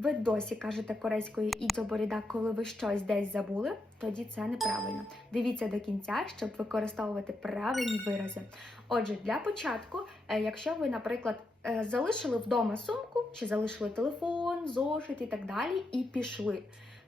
ви досі кажете корейською ідзоборіда, коли ви щось десь забули, тоді це неправильно. Дивіться до кінця, щоб використовувати правильні вирази. Отже, для початку, е, якщо ви, наприклад, е, залишили вдома сумку чи залишили телефон, зошит і так далі, і пішли.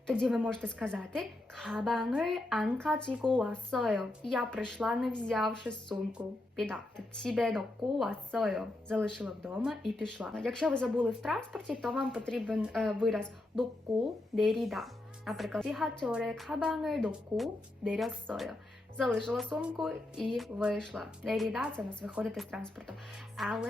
Тоді ви можете сказати 가방을 안 가지고 왔어요. Я прийшла не взявши сумку. Піда. 집에 놓고 왔어요. Залишила вдома і пішла. Якщо ви забули в транспорті, то вам потрібен е, вираз 놓고 내리다. Наприклад, 지하철에 가방을 놓고 내렸어요. Залишила сумку і вийшла. Неріда це у нас виходити з транспорту. Але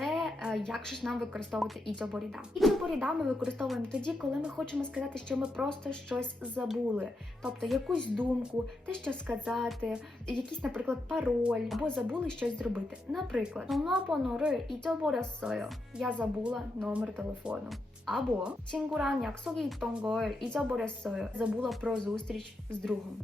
е, як же ж нам використовувати іцьоборіда? Іцьоборіда ми використовуємо тоді, коли ми хочемо сказати, що ми просто щось забули, тобто якусь думку, те, що сказати, якийсь, наприклад, пароль, або забули щось зробити. Наприклад, 전화번호를 잊어버렸어요. Я забула номер телефону. або 친구랑 약속이 있던 걸 잊어버렸어요. Забула про зустріч з другом.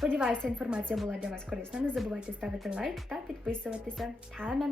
Сподіваюся, інформація була для вас корисна. Не забувайте ставити лайк та підписуватися. Та ме